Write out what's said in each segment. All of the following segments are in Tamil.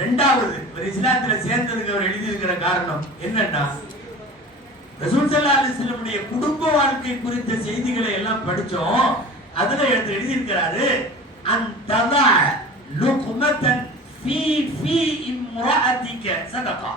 ரெண்டாவது ஒரு இஸ்லாத்துல சேர்ந்ததுக்கு அவர் எழுதியிருக்கிற காரணம் என்னன்னா ரசூல் ஸல்லல்லாஹு குடும்ப வாழ்க்கை குறித்த செய்திகளை எல்லாம் படிச்சோம் அதுல எடுத்து எழுதியிருக்கிறாரு அந்த லுக்மத்தன் ஃபீ ஃபீ இம்ராஅதிக சதகா.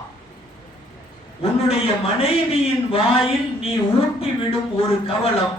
உன்னுடைய மனைவியின் வாயில் நீ ஊட்டி விடும் ஒரு கவலம்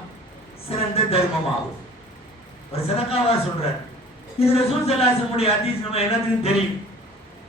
சிறந்த தர்மமாகும். ஒரு சதகாவா சொல்றார். இது ரசூல் சல்லாசமுடைய ஹதீஸ் எல்லாத்துக்கும் தெரியும்.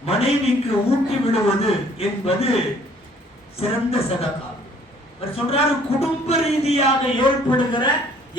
மனைவிக்கு ஊட்டி விடுவது என்பது சிறந்த சதக்கா அவர் சொல்றாரு குடும்ப ரீதியாக ஏற்படுகிற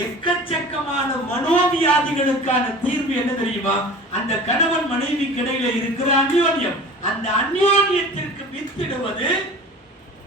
எக்கச்சக்கமான மனோவியாதிகளுக்கான தீர்வு என்ன தெரியுமா? அந்த கணவன் மனைவிக்கு இடையில இருக்கிற அந்யோன்யம். அந்த அந்யோன்யத்திற்கு வித்திடுவது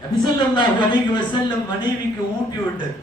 நபிசல்லாஹு அலைஹி வஸல்லம் மனைவிக்கு ஊட்டி விட்டது.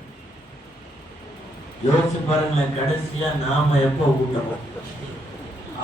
யோசிச்சு பாருங்களேன் கடைசியா நாம எப்போ ஊட்டணும்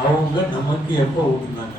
அவங்க நமக்கு எப்போ ஊட்டுனாங்க?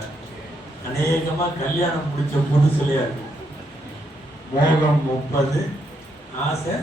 அநேகமா கல்யாணம் முடிச்ச புதுசுலயா இருக்கும் மோகம் முப்பது ஆசை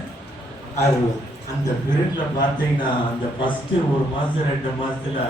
அறுபது. அந்த பீரியட்ல பார்த்தீங்கன்னா அந்த ஃபர்ஸ்ட் ஒரு மாசம் ரெண்டு மாசத்துல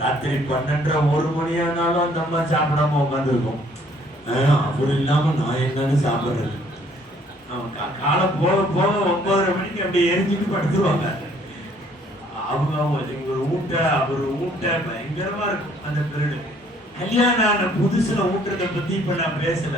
ராத்திரி பன்னெண்டரை ஒரு மணி ஆனாலும் அந்த அம்மா சாப்பிடாம உட்காந்துருக்கும் அவர் இல்லாம நான் என்னன்னு சாப்பிடுறது காலம் போக போக ஒன்பதரை மணிக்கு அப்படியே எரிஞ்சுட்டு படுத்துருவாங்க. அவங்க அவங்க இவர் ஊட்ட அவர் ஊட்ட பயங்கரமா இருக்கும் அந்த பீரியடு கல்யாணம் ஆன புதுசுல ஊட்டுறதை பத்தி இப்ப நான் பேசல.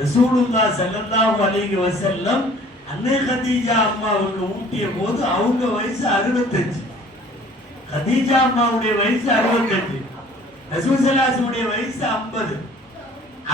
ரசூலுல்லா ஸல்லல்லாஹு அலைஹி வஸல்லம் அன்னை கதீஜா அம்மாவுக்கு ஊட்டிய போது அவங்க வயசு அறுபத்தஞ்சு. கதீஜா அம்மாவுடைய வயசு அறுபத்தஞ்சு. ரசூல் வயசு ஐம்பது.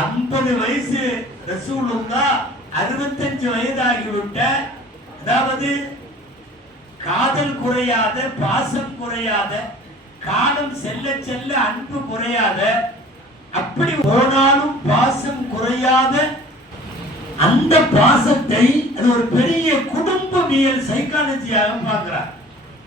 ஐம்பது வயசு ரசூலுல்லா அறுபத்தஞ்சு வயதாகிவிட்ட. அதாவது காதல் குறையாத பாசம் குறையாத காலம் செல்ல செல்ல அன்பு குறையாத அப்படி போனாலும் பாசம் குறையாத அந்த பாசத்தை அது ஒரு பெரிய குடும்பவியல் சைக்காலஜியாக பார்க்கிறார்.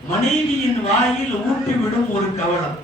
மனைவியின் வாயில் ஊட்டி விடும் ஒரு கவலம்.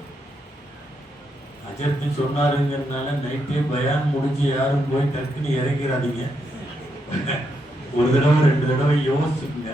அஜர்த்து சொன்னாருங்கிறதுனால நைட்டே பயான் முடிஞ்சு யாரும் போய் டக்குன்னு இறங்கிறாதீங்க. ஒரு தடவை ரெண்டு தடவை யோசிச்சுங்க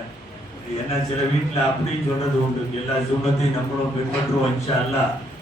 ஏன்னா சில வீட்டுல அப்படின்னு சொல்றது உண்டு. எல்லா சுண்ணத்தையும் நம்மளும் பின்பற்றுவோம் இன்ஷா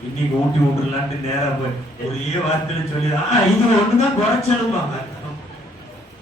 இன்னைக்கு ஊட்டி விட்டுலான்ட்டு நேரா போய் ஒரே வார்த்தையில சொல்லி ஆ இது ஒண்ணுதான் குறைச்சலுமாங்க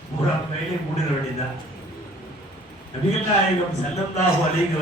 பூரா கையிலே மூடிட வேண்டியதான் நபிகள் நாயகம் ஸல்லல்லாஹு அலைஹி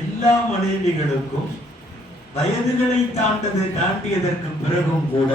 எல்லா மனைவிகளுக்கும் வயதுகளை தாண்டது தாண்டியதற்கு பிறகும் கூட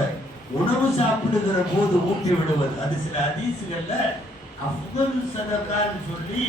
உணவு சாப்பிடுகிற போது ஊட்டி விடுவது. அது சில அதிசுகள்ல அஃதல் சதகான்னு சொல்லி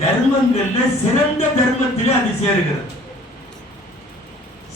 தர்மங்கள்ல சிறந்த தர்மத்திலே அது சேருகிறது.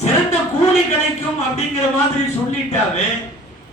சிறந்த கூலி கிடைக்கும் அப்படிங்கிற மாதிரி சொல்லிட்டாவே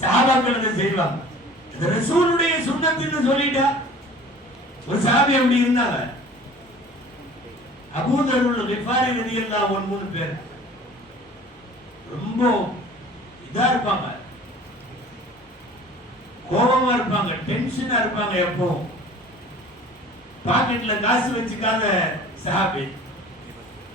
சஹாபாக்கள் அதை செய்வாங்க. அது ரசூலுடைய சுண்ணத்துன்னு சொல்லிட்டா. ஒரு சாபி அப்படி இருந்தாங்க. அபூதருள் ரிஃபாரி ரதியல்லாஹு ஒன் மூணு பேர். ரொம்ப இதா இருப்பாங்க. கோபமா இருப்பாங்க டென்ஷனா இருப்பாங்க எப்பவும். பாக்கெட்ல காசு வச்சுக்காத சஹாபி.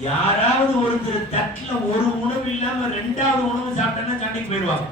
யாராவது ஒருத்தர் தட்டுல ஒரு உணவு இல்லாம ரெண்டாவது உணவு சாப்பிட்டேன்னா சண்டைக்கு போயிடுவாங்க.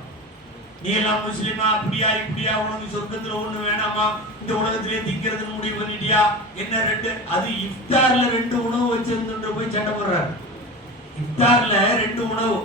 நீ எல்லாம் முஸ்லிமா அப்படியா இப்படியா உனக்கு சொர்க்கத்துல ஒண்ணு வேணாமா? இந்த உலகத்திலே திக்கிறதுன்னு முடிவு பண்ணிட்டியா? என்ன ரெண்டு? அது இஃப்தார்ல ரெண்டு உணவு வச்சிருந்து போய் சண்டை போடுறாரு. இஃப்தார்ல ரெண்டு உணவு.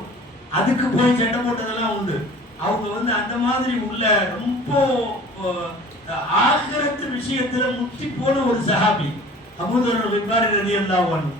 அதுக்கு போய் சண்டை போட்டதெல்லாம் உண்டு. அவங்க வந்து அந்த மாதிரி உள்ள ரொம்ப ஆகிரத்து விஷயத்துல முத்தி போன ஒரு சஹாபி அபூதர் விபாரி ரதி அன்ஹு.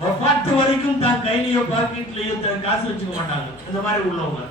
வஃபாத்து வரைக்கும் தான் கையிலயோ பாக்கெட்லயோ தன் காசு வச்சுக்க மாட்டாங்க. இந்த மாதிரி உள்ளவங்க.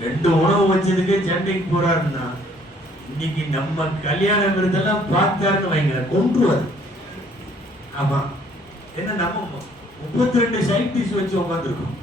ரெண்டு உணவு வச்சதுக்கே சண்டைக்கு போறாருன்னா இன்னைக்கு நம்ம கல்யாண விருதெல்லாம் பார்த்தாருன்னு வைங்க கொன்றுவார். ஆமா. என்ன நம்ம முப்பத்தி ரெண்டு சைட்டிஸ் வச்சு உட்காந்துருக்கோம்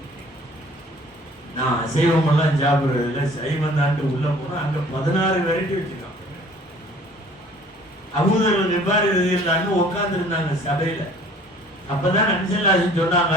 நான் அசைவம் எல்லாம் சைவம் தாண்டி உள்ள போனால் அங்கே பதினாறு வெரைட்டி வச்சிருக்கான் அபூதர்கள் எவ்வாறு இருந்தாங்க உட்காந்துருந்தாங்க சபையில். அப்பதான் நன்சல்லாசி சொன்னாங்க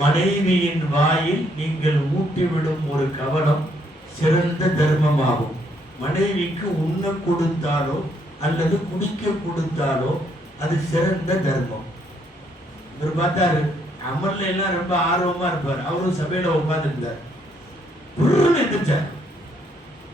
மனைவியின் வாயில் நீங்கள் ஊட்டிவிடும் ஒரு கவனம் சிறந்த தர்மமாகும். மனைவிக்கு உண்ண கொடுத்தாலோ அல்லது குடிக்க கொடுத்தாலோ அது சிறந்த தர்மம். இவர் பார்த்தாரு அமல்ல எல்லாம் ரொம்ப ஆர்வமா இருப்பார். அவரும் சபையில உட்கார்ந்துருந்தார். புருன்னு எந்திரிச்சார்.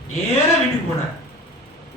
நேரா வீட்டுக்கு போனார்.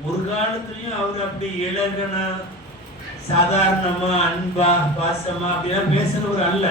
ஒரு காலத்துலயும் அவர் அப்படி இலகனா சாதாரணமா அன்பா பாசமா அப்படிலாம் பேசுறவர் அல்ல.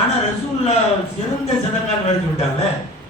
ஆனா ரசூல்லா சிறந்த சதக்கான் வரைஞ்சு விட்டாங்க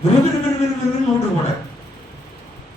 விரு விரு விரு விரு போனார்.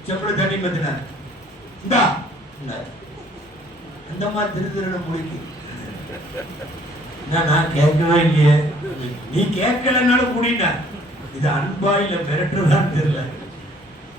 செப்பல தண்ணி பத்தினார். இந்தா அந்த மாதிரி திரு திருட முடிக்கு. நான் கேட்கவே இல்லையே? நீ கேட்கலனாலும் கூடினார் இது அன்பா இல்ல மிரட்டுறதான்னு தெரியல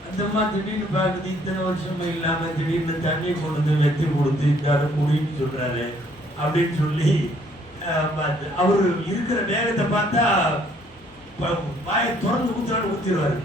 அந்தம்மா திடீர்னு பார்க்குது இத்தனை வருஷமும் இல்லாம திடீர்னு தண்ணி கொண்டு வெத்தி கொடுத்து இந்த கூடின்னு குடின்னு சொல்றாரு அப்படின்னு சொல்லி பார்த்து அவரு இருக்கிற வேகத்தை பார்த்தா வாயை திறந்து ஊத்துறாரு ஊத்திடுவாரு.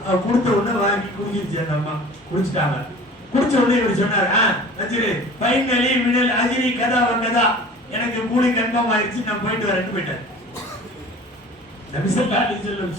அவர் கொடுத்த உடனே வாங்கி குடிச்சிருச்சு அந்த அம்மா. குடிச்சிட்டாங்க. குடிச்ச உடனே இவர் சொன்னார் ஆ வச்சிரு பைனலி விடல் அஜிரி கதா வந்ததா எனக்கு கூலி கன்ஃபார்ம் ஆயிடுச்சு நான் போயிட்டு வரேன்னு போயிட்டார் நபிசல்லா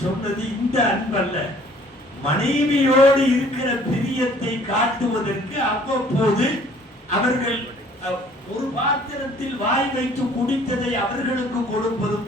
சொன்னது இந்த அன்பல்ல. மனைவியோடு இருக்கிற பிரியத்தை காட்டுவதற்கு அவ்வப்போது அவர்கள் ஒரு பாத்திரத்தில் வாய் வைத்து குடித்ததை அவர்களுக்கு கொடுப்பதும்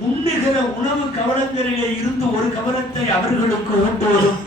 உண்ணுகிற உணவு கவலங்களிலே இருந்து ஒரு கவலத்தை அவர்களுக்கு ஊட்டுவதும்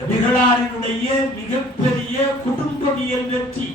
நபிகளாரினுடைய மிகப்பெரிய குடும்பவியல் வெற்றி.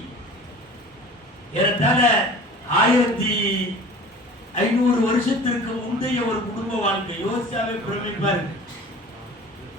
ஏறத்தாழ ஆயிரத்தி ஐநூறு வருஷத்திற்கு முந்தைய ஒரு குடும்ப வாழ்க்கை. யோசிச்சாவே பிரமிப்பா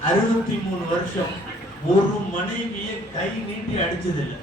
அறுபத்தி மூணு வருஷம் ஒரு மனைவியை கை நீட்டி அடிச்சதில்லை.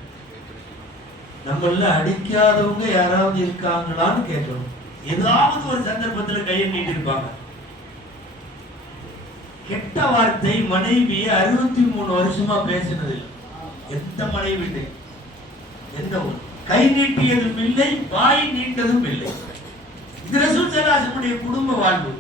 நம்மள அடிக்காதவங்க யாராவது இருக்காங்களான்னு கேட்கணும் ஏதாவது ஒரு சந்தர்ப்பத்துல கையை நீட்டி இருப்பாங்க கெட்ட வார்த்தை மனைவியை அறுபத்தி மூணு வருஷமா பேசினதில்லை. எந்த மனைவி எந்த ஒரு கை நீட்டியதும் இல்லை வாய் நீண்டதும் இல்லை. இது ரசூல் சலாசனுடைய குடும்ப வாழ்வு.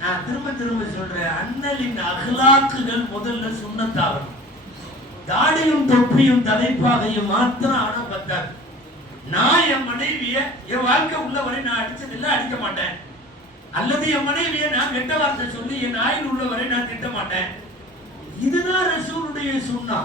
நான் திரும்ப திரும்ப சொல்றேன் அண்ணலின் அகலாக்குகள் முதல்ல சுண்ணத்தாகணும். தாடியும் தொப்பியும் தலைப்பாகையும் மாத்திரம் ஆனா பத்தாது. நான் என் மனைவிய என் வாழ்க்கை உள்ளவரை நான் அடிச்சதில்லை அடிக்க மாட்டேன். அல்லது என் மனைவிய நான் கெட்ட வார்த்தை சொல்லி என் ஆயுள் உள்ளவரை நான் திட்ட மாட்டேன். இதுதான் ரசூலுடைய சுண்ணா.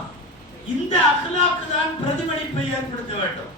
இந்த அகலாக்கு தான் பிரதிபலிப்பை ஏற்படுத்த வேண்டும்.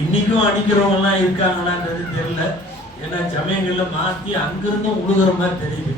இன்னைக்கும் அடிக்கிறவங்கலாம் இருக்காங்களான்றது தெரியல. ஏன்னா சமயங்கள்ல மாத்தி அங்கிருந்து உழுகுற மாதிரி தெரியுது.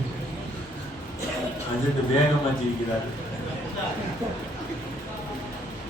அஜித் வேகமாக வச்சிருக்கிறாரு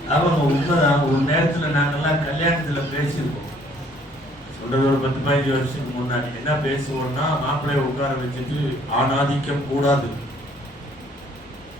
அவங்க உண்மைதான். ஒரு நேரத்துல நாங்கள்லாம் கல்யாணத்துல பேசியிருக்கோம். சொல்றது ஒரு பத்து பதினஞ்சு வருஷத்துக்கு முன்னாடி. என்ன பேசுவோம்னா மாப்பிள்ளைய உட்கார வச்சுட்டு ஆணாதிக்கம் கூடாது.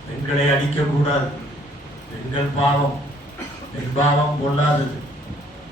பெண்களை அடிக்க கூடாது பெண்கள் பாவம். பெண் பாவம் கொள்ளாதது.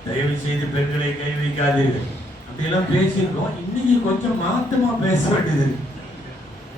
தயவு செய்து பெண்களை கை வைக்காதீர்கள். அப்படியெல்லாம் பேசியிருக்கோம். இன்னைக்கு கொஞ்சம் மாத்தமா பேச வேண்டியது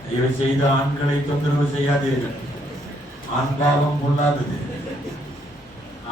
தயவு செய்து ஆண்களை தொந்தரவு செய்யாதீர்கள். ஆண் பாவம் பொல்லாதது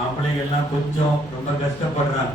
ஆம்பளைங்க எல்லாம் கொஞ்சம் ரொம்ப கஷ்டப்படுறாங்க.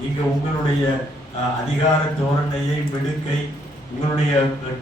நீங்க உங்களுடைய அஹ், அதிகார தோரணையை மிடுக்கை உங்களுடைய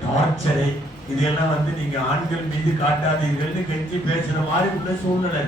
டார்ச்சரை இதெல்லாம் வந்து நீங்க ஆண்கள் மீது காட்டாதீர்கள்னு கெஞ்சி பேசுற மாதிரி உள்ள சூழ்நிலை.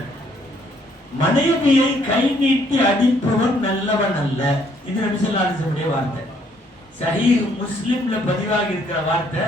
மனைவியை கை நீட்டி அடிப்பவன் நல்லவன் அல்ல. இது நபிசல்லாசனுடைய வார்த்தை. சஹீ முஸ்லிம்ல பதிவாகி இருக்கிற வார்த்தை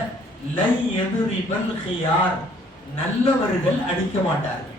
லை எதிரிபல் ஹியார். நல்லவர்கள் அடிக்க மாட்டார்கள்.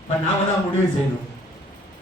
இப்ப நாம தான் முடிவு செய்யணும்.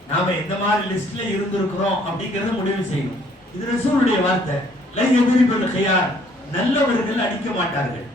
நாம எந்த மாதிரி லிஸ்ட்ல இருந்திருக்கிறோம் அப்படிங்கறத முடிவு செய்யணும். இது ரசூலுடைய வார்த்தை. லை எதிரிபல் ஹியார். நல்லவர்கள் அடிக்க மாட்டார்கள்.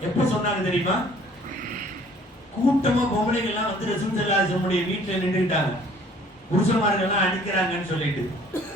எப்ப சொன்னாங்க தெரியுமா? கூட்டமா பொம்பளைங்க எல்லாம் வந்து ரசூல் சல்லாசனுடைய வீட்டுல நின்றுட்டாங்க புருஷமார்கள் எல்லாம் அடிக்கிறாங்கன்னு சொல்லிட்டு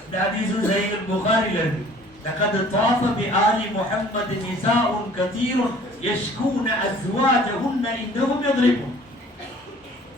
இந்த ஹதீஸும் சஹீஹுல் புகாரில இருக்கு لقد طاف بآل محمد نساء كثير يشكون أزواجهن إنهم يضربون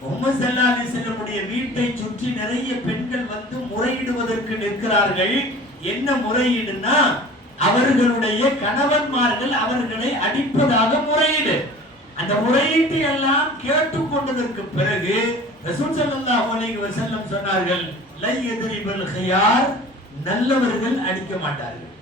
முகமது சல்லா அலிசல்லமுடைய வீட்டை சுற்றி நிறைய பெண்கள் வந்து முறையிடுவதற்கு நிற்கிறார்கள் என்ன முறையீடுன்னா அவர்களுடைய கணவன்மார்கள் அவர்களை அடிப்பதாக முறையீடு அந்த முறையீட்டை எல்லாம் கேட்டுக்கொண்டதற்கு பிறகு ரசூல் சல்லல்லாஹு அலைஹி வஸல்லம் சொன்னார்கள் லை எதிரிபல் ஹியார் நல்லவர்கள் அடிக்க மாட்டார்கள்.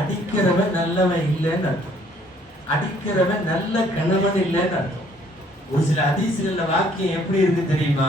அடிக்கிறவன் நல்லவன் இல்லைன்னு அர்த்தம். அடிக்கிறவன் நல்ல கணவன் இல்லைன்னு அர்த்தம். ஒரு சில அதிசயில வாக்கியம் எப்படி இருக்கு தெரியுமா?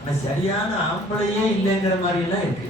அவன் சரியான ஆம்பளையே இல்லைங்கிற மாதிரி எல்லாம் இருக்கு.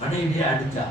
மனைவியை அடிச்சா.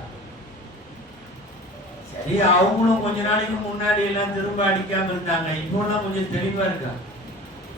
சரி அவங்களும் கொஞ்ச நாளைக்கு முன்னாடி எல்லாம் திரும்ப அடிக்காம இருந்தாங்க. இன்னும் எல்லாம் கொஞ்சம் தெளிவா இருக்காங்க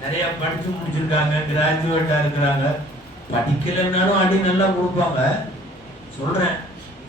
நிறைய படிச்சு முடிச்சிருக்காங்க கிராஜுவேட்டா இருக்கிறாங்க. படிக்கலைன்னாலும் அடி நல்லா கொடுப்பாங்க. சொல்றேன்.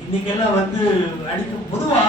இன்னைக்கெல்லாம் வந்து அடிக்கும் பொதுவா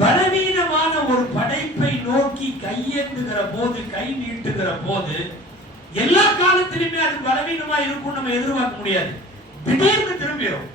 பலவீனமான ஒரு படைப்பை நோக்கி கையேந்துகிற போது கை நீட்டுகிற போது எல்லா காலத்திலுமே அது பலவீனமா இருக்கும் நம்ம எதிர்பார்க்க முடியாது. திடீர்னு திரும்பிடும்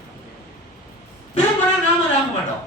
திரும்ப நாம தாங்க மாட்டோம்.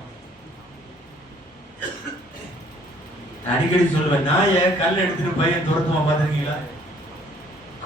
அடிக்கடி சொல்லுவேன் நாய கல்ல எடுத்துட்டு பையன் துரத்துமா பாத்திருக்கீங்களா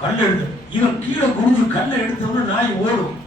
கல்ல எடுத்து இவன் கீழே குடிஞ்சு கல்ல எடுத்தவன நாய் ஓடும்.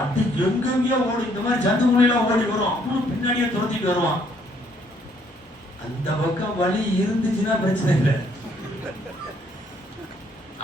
அப்படி எங்கெங்கயோ ஓடும். இந்த மாதிரி சந்து மூலையெல்லாம் ஓடி வரும். அவனும் பின்னாடியே துரத்திட்டு வருவான். அந்த பக்கம் வழி இருந்துச்சுன்னா பிரச்சனை இல்லை.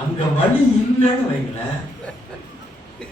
அங்க வழி இல்லைன்னு வைங்களேன்.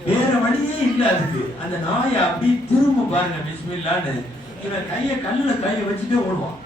வேற வழியே இல்ல அதுக்கு அந்த நாயை அப்படி திரும்ப பாருங்க பிஸ்மில்லான்னு. இவன் கையை கல்லுல கைய வச்சுட்டே ஓடுவான்.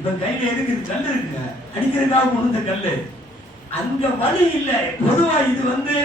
இவன் கையில எதுக்கு இது கல்லு இருக்குங்க? அடிக்கிறதுக்காக ஒண்ணு இந்த கல்லு. அங்க வழி இல்லை. பொதுவா இது வந்து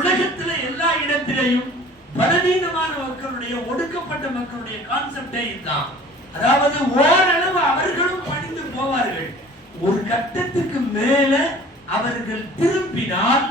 உலகத்துல எல்லா இடத்திலையும் பலவீனமான மக்களுடைய ஒடுக்கப்பட்ட மக்களுடைய கான்செப்டே இதுதான். அதாவது ஓரளவு அவர்களும் பணிந்து போவார்கள். ஒரு கட்டத்துக்கு மேல அவர்கள் திரும்பினால்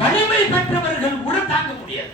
வலிமை பெற்றவர்கள் கூட தாங்க முடியாது.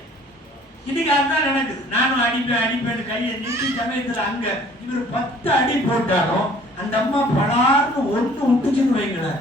இதுக்கு அதுதான் நடக்குது. நானும் அடிப்பேன் அடிப்பேன் கையை நீட்டி சமயத்துல அங்க இவர் பத்து அடி போட்டாலும் அந்த அம்மா படார்னு ஒண்ணு விட்டுச்சுன்னு வைங்களேன்.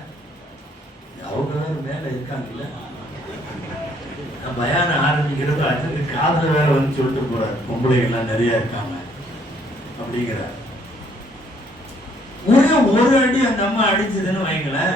அவங்க வேற மேல இருக்காங்கல்ல. பயான பயானம் ஆரம்பிக்கிறது அதுக்கு காதல் வேற வந்து சொல்லிட்டு போறாரு. பொம்பளைகள்லாம் நிறைய இருக்காங்க. அப்படிங்கிறார். ஒரே ஒரு அடி அந்த அம்மா அடிச்சதுன்னு வைங்களேன்.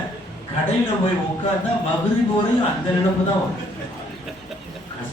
கடையில போய் உட்கார்ந்தா மகுதி போறையும் அந்த நினைப்பு தான் வரும்.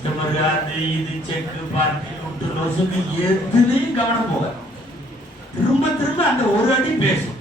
கஸ்டமர் அது இது செக் பார்ட்டி நோட்டு நொசுக்கு எதுலையும் கவனம் போக திரும்ப திரும்ப அந்த ஒரு அடி பேசும்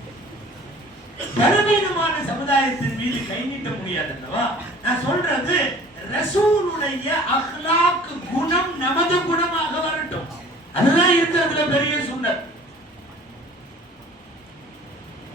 பலவீனமான சமுதாயத்தின் மீது கை நீட்ட முடியாது அல்லவா நான் சொல்றது ரசூலுடைய அஹ்லாக் குணம் நமது குணமாக வரட்டும் அதுதான் இருக்கிறதுல பெரிய சுண்டர்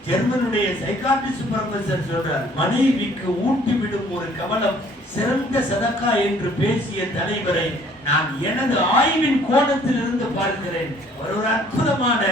ஜெர்மனுடைய சைக்காட்ரிஸ்ட் ப்ரொஃபசர் சொல்றார் மனைவிக்கு ஊட்டி விடும் ஒரு கவலம் சிறந்த சதக்கா என்று பேசிய தலைவரை நான் எனது ஆய்வின் கோணத்தில் இருந்து பார்க்கிறேன். அவர் ஒரு அற்புதமான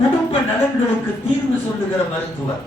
குடும்ப நலன்களுக்கு தீர்வு சொல்லுகிற மருத்துவர்.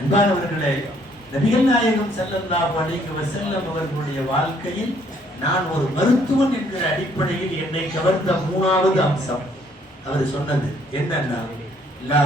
அன்பானவர்களே நபிகள் நாயகம் செல்லல்லா அலைஹி செல்லம் அவர்களுடைய வாழ்க்கையில் நான் ஒரு மருத்துவன் என்கிற அடிப்படையில் என்னை கவர்ந்த மூணாவது அம்சம். அவர் சொன்னது. என்னன்னா லா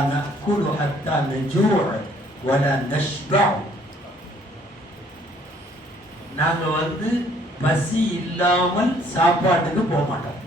ஹத்தா வலா நாங்க வந்து பசி இல்லாமல் சாப்பாட்டுக்கு போக மாட்டோம்.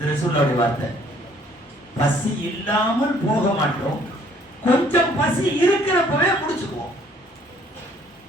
இது வார்த்தை. பசி இல்லாமல் போக மாட்டோம். கொஞ்சம் பசி இருக்கிறப்பவே முடிச்சுக்குவோம்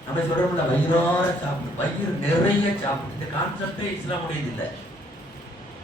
நம்ம சொல்றோம்ல வயிறார சாப்பிடு வயிறு நிறைய சாப்பிடு. இந்த கான்செப்டே இஸ்லாமுடையது இல்லை.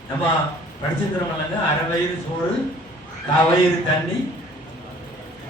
நம்ம படிச்சிருக்கிறோம்லங்க அரை வயிறு சோறு கவயிறு தண்ணி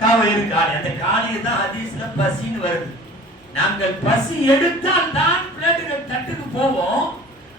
கவயிறு காளி. அந்த காளியை தான் ஹதீஸ்ல பசின்னு வருது. நாங்கள் பசி எடுத்தால் தான் பிளேட்டுகள் தட்டுக்கு போவோம்.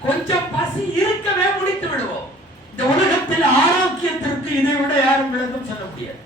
கொஞ்சம் பசி இருக்கவே முடித்து விடுவோம். இந்த உலகத்தில் ஆரோக்கியத்திற்கு இதை விட யாரும் விளக்கம் சொல்ல முடியாது.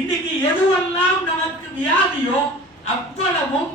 இன்னைக்கு எதுவெல்லாம் நமக்கு வியாதியோ அவ்வளவும்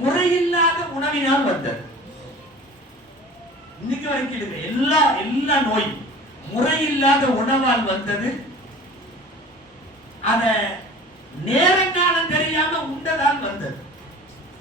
முறையில்லாத உணவினால் வந்தது இன்னைக்கு வரைக்கும் இருக்கு எல்லா நோய். முறையில்லாத உணவால் வந்தது. அத நேரங்காலம் தெரியாம உண்டதால் வந்தது.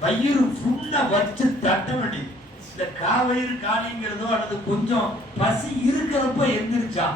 வயிறு ஃபுல்லா வச்சு தட்ட வேண்டியது. இந்த காவயிறு காலிங்கிறதோ அல்லது கொஞ்சம் பசி இருக்கிறப்ப எந்திரிச்சா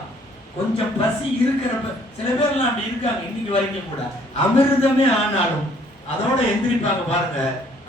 கொஞ்சம் பசி இருக்கிறப்ப சில பேர்லாம் அப்படி இருக்காங்க இன்னைக்கு வரைக்கும் கூட. அமிர்தமே ஆனாலும் அதோட எந்திரிப்பாங்க பாருங்க.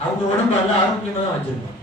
அவங்க உடம்பு நல்லா ஆரோக்கியமா தான் வச்சிருப்பாங்க.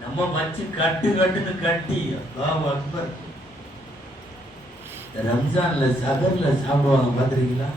நம்ம மச்சு கட்டு கட்டுன்னு கட்டி. அல்லாஹ் அக்பர். ரம்ஜான்ல சகர்ல சாப்பிடுவாங்க பாத்திருக்கீங்களா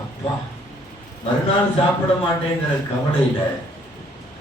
அப்பா மறுநாள் சாப்பிட மாட்டேங்கிற கவலையில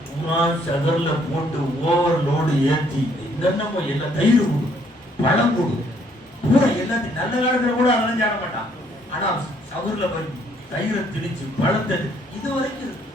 பூரா சகர்ல போட்டு ஓவர் லோடு ஏத்தி என்னென்னமோ எல்லாம் தயிர் கொடு பழம் கொடு பூரா எல்லாத்தையும் நல்ல காலத்துல கூட அதெல்லாம் சாப்பிட மாட்டான். ஆனா சகுர்ல போய் தயிரை திணிச்சு பழத்தது இது வரைக்கும் இருக்கு.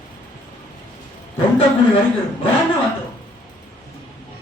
வரைக்கும் வந்துடும்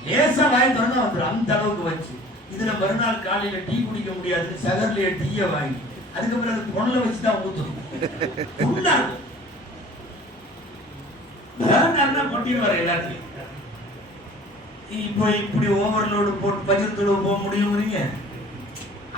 லேசா வாய் திறந்தா வந்துடும் அந்த அளவுக்கு வச்சு. இதுல மறுநாள் காலையில டீ குடிக்க முடியாது சகர்லயே டீய வாங்கி அதுக்கப்புறம் அது பொண்ணல வச்சுதான் ஊத்தணும் ஃபுல்லா எல்லாத்தையும். இப்போ இப்படி ஓவர்லோடு போட்டு பஜர் தொழுவு போக முடியுங்கிறீங்க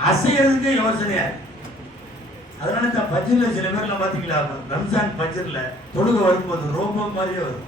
அசையறதுக்கே யோசனையா இருக்கு. அதனால தான் பஜ்ர்ல சில பேர்லாம் பாத்தீங்களா ரம்ஜான் பஜ்ர்ல தொழுக வரும்போது ரோபோ மாதிரியே வரும்.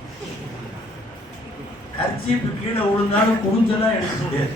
கர்ச்சீப்பு கீழே விழுந்தாலும் குடிஞ்செல்லாம் எடுக்க முடியாது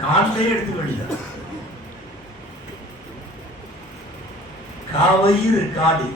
காலிலே எடுத்து வெளியில. காவயிறு காடி.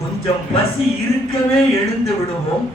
கொஞ்சம் பசி இருக்கவே எழுந்து விடுவோம்.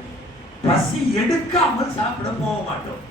பசி எடுக்காமல் சாப்பிட போக மாட்டோம்.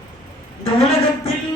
இந்த உலகத்தில்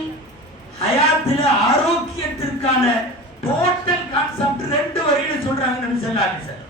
ஹயாத்தில் ஆரோக்கியத்திற்கான டோட்டல் கான்செப்ட் ரெண்டு வரியில சொல்றாங்க நபி வஸல்லம்.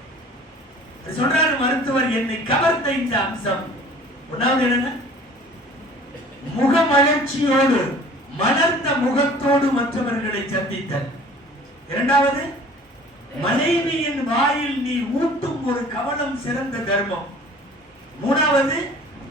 அது சொல்றாரு மருத்துவர் என்னை கவர்ந்த இந்த அம்சம். ஒன்னாவது என்னங்க? முகமலர்ச்சியோடு மலர்ந்த முகத்தோடு மற்றவர்களை சந்தித்தல். இரண்டாவது மனைவியின் வாயில் நீ ஊட்டும் ஒரு கவனம் சிறந்த தர்மம். மூணாவது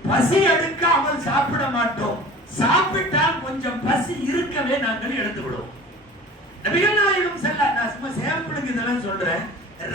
பசி எடுக்காமல் சாப்பிட மாட்டோம். சாப்பிட்டால் கொஞ்சம் பசி இருக்கவே நாங்கள் எடுத்து விடுவோம் நபிகள் நாயகம் செல்ல நான் சும்மா சேம்பிளுக்கு இதெல்லாம் சொல்றேன்.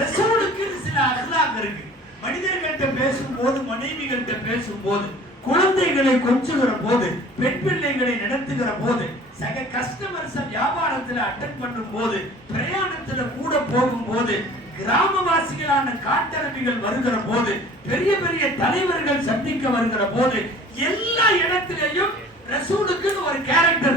ரசூலுக்கு சில அகலாக இருக்கு. மனிதர்கள்ட்ட பேசும்போது மனைவிகள்கிட்ட பேசும்போது குழந்தைகளை கொஞ்சுகிற போது பெண் பிள்ளைகளை நடத்துகிற போது சக கஸ்டமர்ஸ் வியாபாரத்துல அட்டன் பண்ணும் போது பிரயாணத்துல கூட போகும் போது கிராமவாசிகளான காட்டரபிகள் வருகிற போது பெரிய பெரிய தலைவர்கள் சந்திக்க வருகிற போது எல்லா இடத்திலையும் ரசூலுக்குன்னு ஒரு கேரக்டர்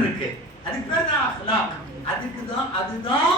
இருக்கு. அதுக்கு பேர் தான் அஹ்லாக். அதுக்கு தான் அதுதான்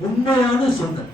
உண்மையான சுண்ணத்.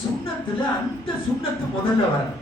சுண்ணத்துல அந்த சுண்ணத்து முதல்ல வரணும்.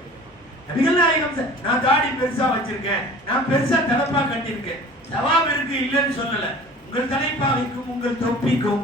நபிகள் நாயகம் நான் தாடி பெருசா வச்சிருக்கேன். நான் பெருசா தலைப்பா கட்டியிருக்கேன். சவாப் இருக்கு இல்லைன்னு சொல்லல. உங்கள் தலைப்பாவைக்கும் உங்கள் தொப்பிக்கும்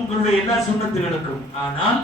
உங்களுடைய எல்லா சுண்ணத்துகளுக்கும். ஆனால்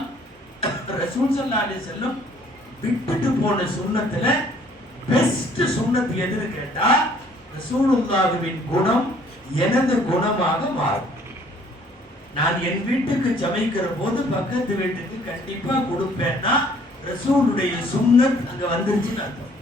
ரசூல் ஸல்லல்லாஹு செல்லும் செல்லம் விட்டுட்டு போன சுண்ணத்துல பெஸ்ட் சுண்ணத்து எதுன்னு கேட்டா ரசூலுல்லாஹுவின் குணம் எனது குணமாக மாறும். நான் என் வீட்டுக்கு சமைக்கிற போது பக்கத்து வீட்டுக்கு கண்டிப்பா கொடுப்பேன்னா ரசூலுடைய சுண்ணத் அங்க வந்துருச்சுன்னு அர்த்தம்.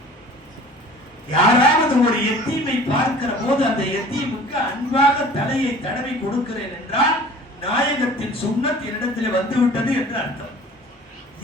யாராவது ஒரு எத்தீமை பார்க்கிற போது அந்த எத்தீமுக்கு அன்பாக தலையை தடவி கொடுக்கிறேன் என்றால் நாயகத்தின் சுண்ணத் என்னிடத்தில் வந்து விட்டது என்று அர்த்தம்.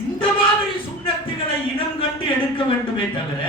இந்த மாதிரி சுண்ணத்துகளை இனம் கண்டு எடுக்க வேண்டுமே தவிர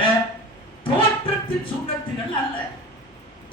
தோற்றத்தின் சுண்ணத்துகள் அல்ல.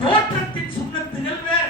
தோற்றத்தின் சுண்ணத்துகள் வேற.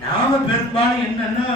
நாம பெரும்பாலும் என்னன்னா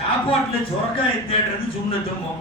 சாப்பாட்டுல சொரக்காயை தேடுறது சுண்ணத்துமோ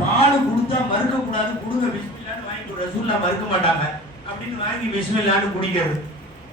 பால் கொடுத்தா மறுக்க கூடாது கொடுங்க பிஸ்மில்லான்னு வாங்கிட்டு ரசூல்லா மறுக்க மாட்டாங்க. அப்படின்னு வாங்கி பிஸ்மில்லான்னு குடிக்கிறது.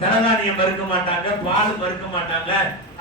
தலதானியம் மறுக்க மாட்டாங்க பால் மறுக்க மாட்டாங்க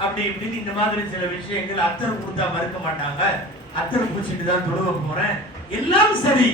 அப்படி இப்படின்னு இந்த மாதிரி சில விஷயங்கள் அத்தர் கொடுத்தா மறுக்க மாட்டாங்க. அத்தர் பூச்சிட்டு தான் தொழுவ போறேன். எல்லாம் சரி.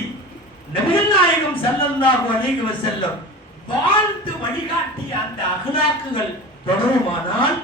நபிகள் நாயகம் ஸல்லல்லாஹு அலைஹி செல்லம் வாழ்ந்து வழிகாட்டிய அந்த அகலாக்குகள் தொடருமானால்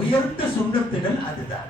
உயர்ந்த சுண்ணத்துகள் அதுதான்.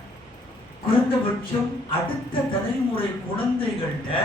குறைந்தபட்சம் அடுத்த தலைமுறை குழந்தைகள்கிட்ட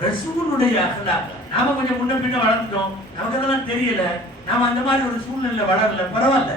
ரசூலுடைய அகலாக நாம கொஞ்சம் முன்ன பின்ன வளர்ந்துட்டோம். நமக்கு அதெல்லாம் தெரியல. நாம அந்த மாதிரி ஒரு சூழ்நிலை வளரல. பரவாயில்ல.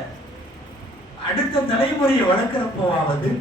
அடுத்த தலைமுறையை வளர்க்கிறப்போவாவது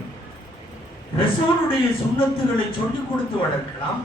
ரசூலுடைய சுண்ணத்துகளை சொல்லிக் கொடுத்து வளர்க்கலாம்.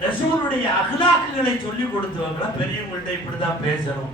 ரசூலுடைய அகலாக்குகளை சொல்லிக் கொடுத்து வளர்க்கலாம். பெரியவங்கள்ட்ட இப்படிதான் பேசணும்.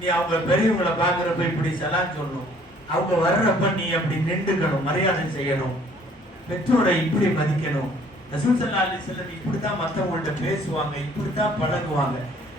நீ அவங்க பெரியவங்களை பார்க்கறப்ப இப்படி சலான் சொல்லணும். அவங்க வர்றப்ப நீ அப்படி நின்றுக்கணும் மரியாதை செய்யணும் பெற்றோரை இப்படி மதிக்கணும். ரசூல் சல்லா அலி செல்லம் இப்படித்தான் மற்றவங்கள்ட்ட பேசுவாங்க இப்படித்தான் பழகுவாங்க.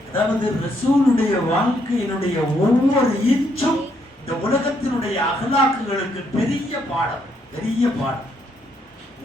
அதாவது ரசூலுடைய வாழ்க்கையினுடைய ஒவ்வொரு இன்ச்சும் இந்த உலகத்தினுடைய அகலாக்குகளுக்கு பெரிய பாடம் பெரிய பாடம்.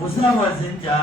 முசாவா செஞ்சா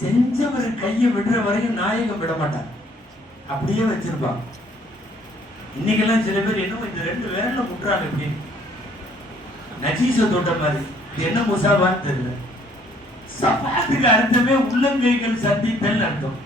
செஞ்சவர் கையை விடுற வரையும் நாயகம் விட மாட்டாங்க அப்படியே வச்சிருப்பாங்க. இன்னைக்கெல்லாம் சில பேர் என்னமோ இந்த ரெண்டு வேலை முட்டுறாங்க அப்படின்னு நஜீச தோட்டம் மாதிரி. என்ன முசாபான்னு தெரியல. சபாத்துக்கு அர்த்தமே உள்ளங்கைகள் சந்தித்தல் அர்த்தம்.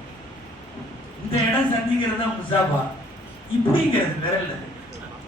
இந்த இடம் சந்திக்கிறது தான் முசாபா. இப்படிங்கிறது விரல்ல.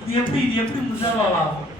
இது எப்படி இது எப்படி முசாபாவாகும்?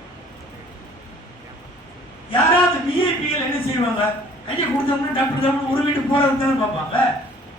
யாராவது விஐபிகள் என்ன செய்வாங்க? கையை கொடுத்தோம்னா டாக்டர் ஒரு உருவிட்டு போறது தானே பார்ப்பாங்க.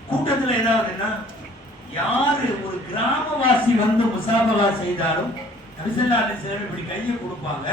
கூட்டத்துல ஏதாவதுன்னா யாரு ஒரு கிராமவாசி வந்து முசாபலா செய்தாலும் நபிசல்லா அலிஸ்லாம் இப்படி கையை கொடுப்பாங்க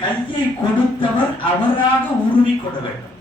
கையை கொடுத்தவர் அவராக உருவி கொள்ள வேண்டும்.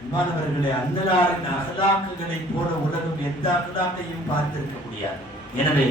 அன்பானவர்களே அன்னலாரின் அகலாக்குகளை போல உலகம் எந்த அகலாக்கையும் பார்த்திருக்க முடியாது. எனவே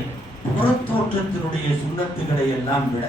புறத்தோற்றத்தினுடைய சுண்ணத்துகளை எல்லாம் விட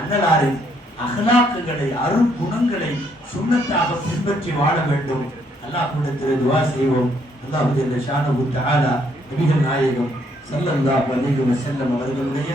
அன்னலாரின் அகலாக்குகளை அருள் குணங்களை சுண்ணத்தாக பின்பற்றி வாழ வேண்டும். அல்லாஹ்விடத்தில் துவா செய்வோம். அல்லாஹ் ஷானபு ஷானஹு நபிகள் நாயகம் ஸல்லல்லாஹு அலைஹி வஸல்லம் அவர்களுடைய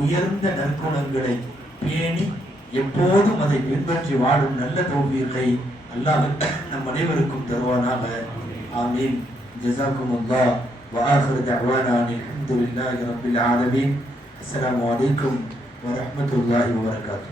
உயர்ந்த நற்குணங்களை பேணி எப்போதும் அதை பின்பற்றி வாழும் நல்ல தௌஃபீகை அல்லாஹ் நம் அனைவருக்கும் தருவானாக ஆமீன் ஜஸாக்குமுல்லாஹ் وآخر دعوانا أن الحمد لله رب العالمين السلام عليكم ورحمة الله وبركاته